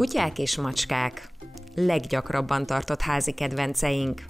Kutyák és macskák. Leggyakrabban tartott házi kedvenceink.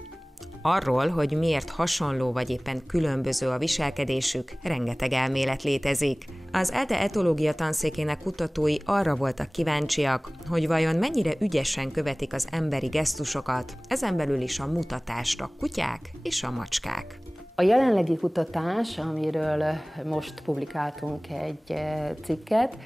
Arról, hogy miért hasonló vagy éppen különböző a viselkedésük, rengeteg elmélet létezik. Az ELTE etológia tanszékének kutatói arra voltak kíváncsiak, hogy vajon mennyire ügyesen követik az emberi gesztusokat, ezen belül is a mutatást a kutyák és a macskák. A jelenlegi kutatás, amiről most publikáltunk egy eh, cikket,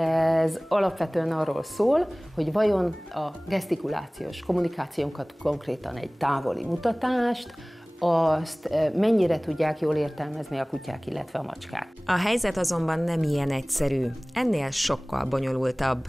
ez alapvetően arról szól, hogy vajon a gesztikulációs kommunikációnkat, konkrétan egy távoli mutatást, azt eh, mennyire tudják jól értelmezni a kutyák, illetve a macskák. A helyzet azonban nem ilyen egyszerű, ennél sokkal bonyolultabb.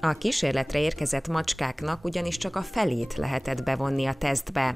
A kísérletre érkezett macskáknak ugyanis csak a felét lehetett bevonni a tesztbe.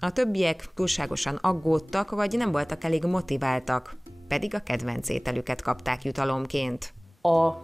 A többiek túlságosan aggódtak, vagy nem voltak elég motiváltak, pedig a kedvenc ételüket kapták jutalomként. A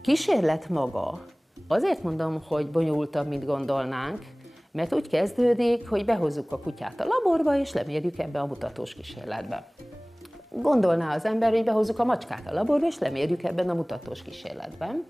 kísérlet maga, azért mondom, hogy bonyolultabb, mint gondolnánk, mert úgy kezdődik, hogy behozzuk a kutyát a laborba, és lemérjük ebbe a mutatós kísérletbe. Gondolná az ember, hogy behozzuk a macskát a laborba, és lemérjük ebben a mutatós kísérletben,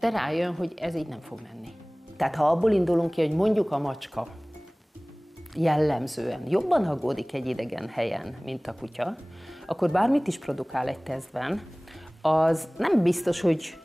de rájön, hogy ez így nem fog menni. Tehát ha abból indulunk ki, hogy mondjuk a macska jellemzően jobban aggódik egy idegen helyen, mint a kutya, akkor bármit is produkál egy tesztben, az nem biztos, hogy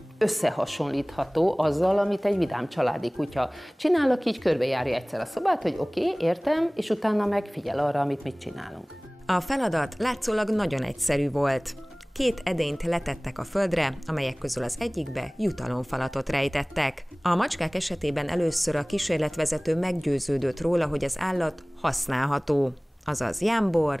összehasonlítható azzal, amit egy vidám családi kutya csinál, aki így körbejárja egyszer a szobát, hogy oké, okay, értem, és utána meg figyel arra, amit mit csinálunk. A feladat látszólag nagyon egyszerű volt. Két edényt letettek a földre, amelyek közül az egyikbe jutalomfalatot rejtettek. A macskák esetében először a kísérletvezető meggyőződött róla, hogy az állat használható. Azaz jámbor,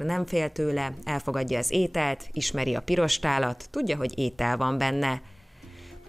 nem fél tőle, elfogadja az ételt, ismeri a piros tálat, tudja, hogy étel van benne.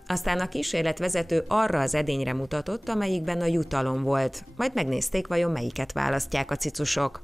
Aztán a kísérletvezető arra az edényre mutatott, amelyikben a jutalom volt, majd megnézték, vajon melyiket választják a cicusok.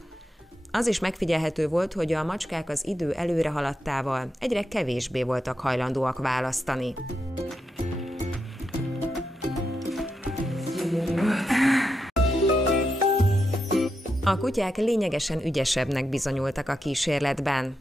Az is megfigyelhető volt, hogy a macskák az idő előre haladtával egyre kevésbé voltak hajlandóak választani. A kutyák lényegesen ügyesebbnek bizonyultak a kísérletben.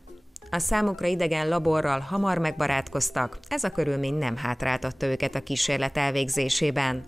A számukra idegen laborral hamar megbarátkoztak, ez a körülmény nem hátráltatta őket a kísérlet elvégzésében.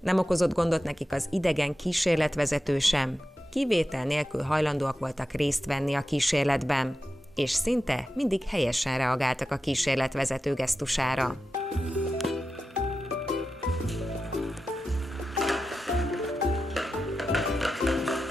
Nem okozott gondot nekik az idegen kísérletvezető sem, kivétel nélkül hajlandóak voltak részt venni a kísérletben, és szinte mindig helyesen reagáltak a kísérletvezető gesztusára.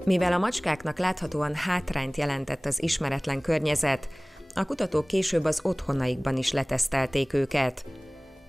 Mivel a macskáknak láthatóan hátrányt jelentett az ismeretlen környezet, a kutatók később az otthonaikban is letesztelték őket.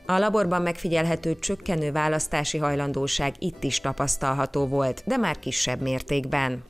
A laborban megfigyelhető csökkenő választási hajlandóság itt is tapasztalható volt, de már kisebb mértékben.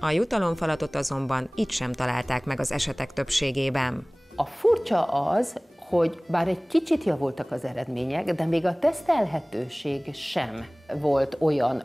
A jutalomfalatot azonban itt sem találták meg az esetek többségében. A furcsa az, hogy bár egy kicsit javultak az eredmények, de még a tesztelhetőség sem volt olyan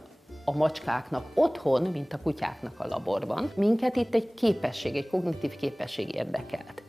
a macskáknak otthon, mint a kutyáknak a laborban. Minket itt egy képesség, egy kognitív képesség érdekelt.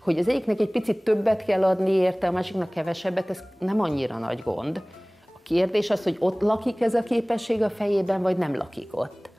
Hogy az egyiknek egy picit többet kell adni érte, a másiknak kevesebbet, ez nem annyira nagy gond. A kérdés az, hogy ott lakik ez a képesség a fejében, vagy nem lakik ott.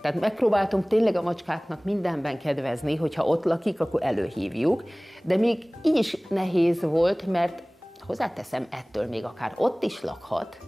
Tehát megpróbáltunk tényleg a macskáknak mindenben kedvezni, hogyha ott lakik, akkor előhívjuk, de még így is nehéz volt, mert hozzáteszem, ettől még akár ott is lakhat,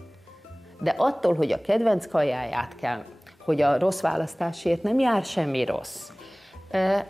de attól, hogy a kedvenc kajáját kell, hogy a rossz választásért nem jár semmi rossz.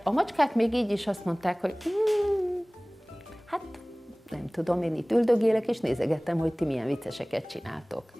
A macskák még így is azt mondták, hogy hmm, hát nem tudom, én itt üldögélek, és nézegettem, hogy ti milyen vicceseket csináltok.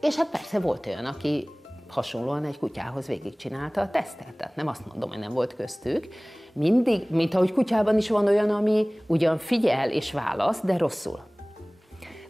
És hát persze volt olyan, aki hasonlóan egy kutyához végigcsinálta a tesztet. Tehát nem azt mondom, hogy nem volt köztük. Mindig, mint ahogy kutyában is van olyan, ami ugyan figyel és válasz, de rosszul.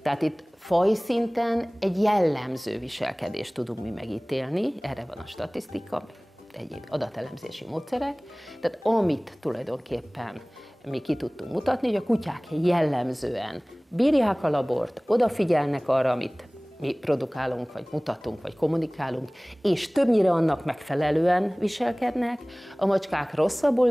Tehát itt fajszinten egy jellemző viselkedést tudunk mi megítélni, erre van a statisztika, egyéb adatelemzési módszerek, tehát amit tulajdonképpen mi ki tudtunk mutatni, hogy a kutyák jellemzően bírják a labort, odafigyelnek arra, amit mi produkálunk, vagy mutatunk, vagy kommunikálunk, és többnyire annak megfelelően viselkednek, a macskák rosszabbul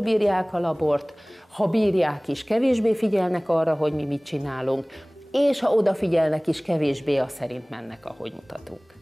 bírják a labort, ha bírják is, kevésbé figyelnek arra, hogy mi mit csinálunk, és ha odafigyelnek is, kevésbé a szerint mennek, ahogy mutatunk.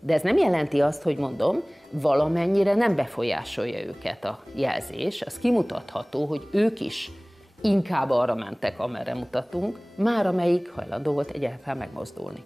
De ez nem jelenti azt, hogy mondom, valamennyire nem befolyásolja őket a jelzés, az kimutatható, hogy ők is inkább arra mentek, amerre mutatunk, már amelyik hajlandó volt egyáltalán megmozdulni.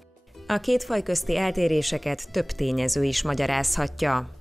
A két faj közti eltéréseket több tényező is magyarázhatja.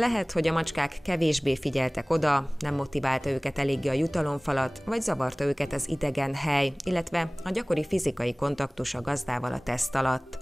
Lehet, hogy a macskák kevésbé figyeltek oda, nem motiválta őket eléggé a jutalomfalat, vagy zavarta őket az idegen hely, illetve a gyakori fizikai kontaktus a gazdával a teszt alatt.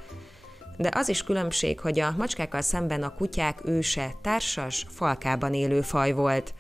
De az is különbség, hogy a macskákkal szemben a kutyák őse társas, falkában élő faj volt.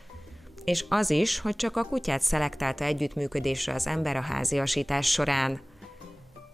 És az is, hogy csak a kutyát szelektálta együttműködésre az ember a háziasítás során.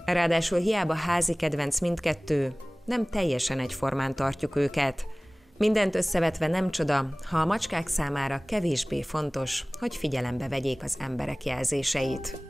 Ráadásul hiába házi kedvenc mindkettő, nem teljesen egyformán tartjuk őket – Mindent összevetve nem csoda, ha a macskák számára kevésbé fontos, hogy figyelembe vegyék az emberek jelzéseit.